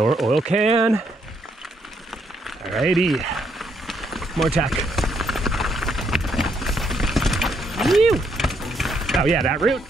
Lower oil can. Alrighty. More tack. Whew. Oh yeah, that route.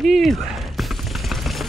Whew.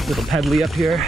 Little pedally up here.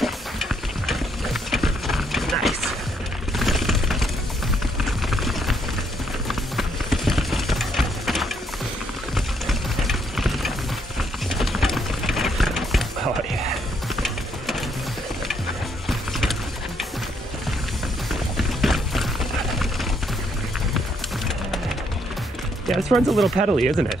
Yeah, this run's a little pedally, isn't it?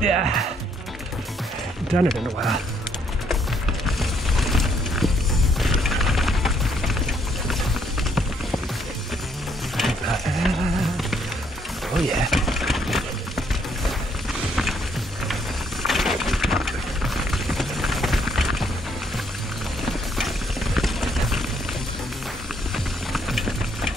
Yeah. Done it in a while.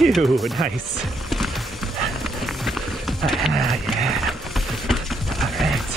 Ew, nice. Ah, yeah. All right.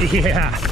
Yeah.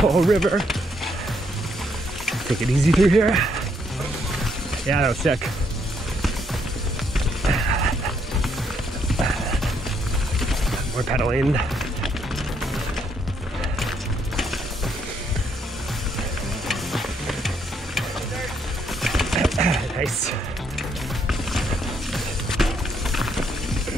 Oh, river. Take it easy through here. Yeah, that was sick. More pedaling. Nice.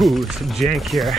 Ooh, some jank here.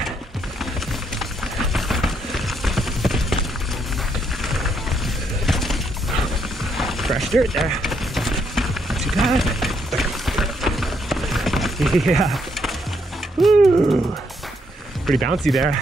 Fresh dirt there. Not too bad. Yeah. Ooh. Pretty bouncy there.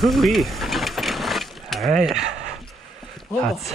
Hoo-wee. All right. That's.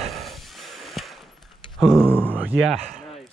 Ooh, yeah. Nice.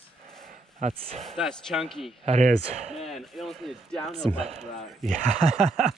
That's That's chunky. that is. Man, you almost need a downhill bike for that. Yeah.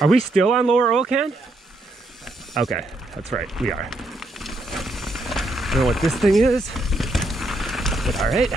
Are we still on lower oil can? Okay, that's right. We are. Don't know what this thing is, but all right.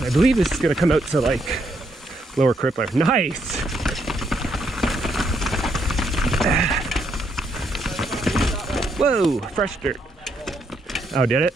I believe this is gonna come out to like lower crippler. Nice. Whoa, fresh dirt. Oh, did it?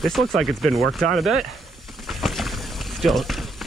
This looks like it's been worked on a bit. Still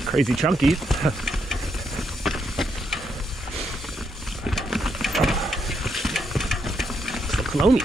crazy chunky. loamy.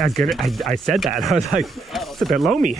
Yeah, gonna. I, I said that. I was like, it's a bit loamy.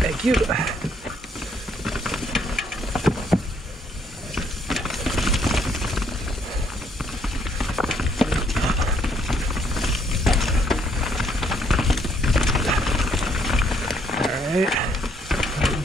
Thank you. Right.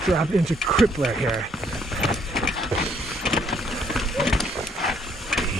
Drop into crippler here.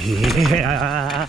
Yeah.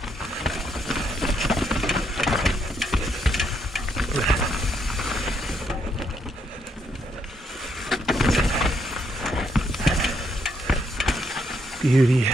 Beauty.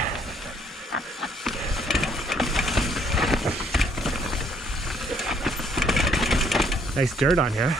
Nice dirt on here.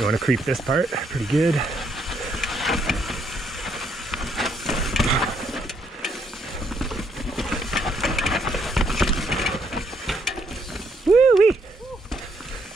You want to creep this part? Pretty good.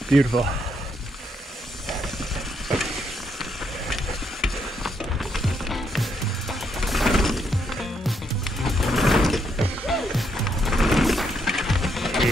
Beautiful.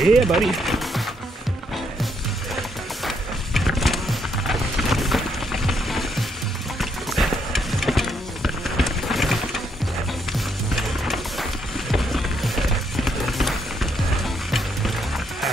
Yeah, buddy.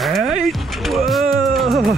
Alright. Whoa.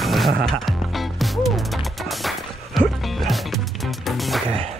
okay.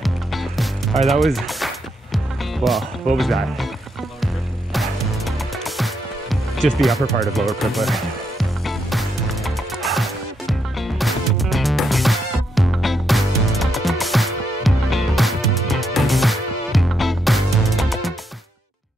Alright, that was. Well, what was that? Just the upper part of Lower Crippler.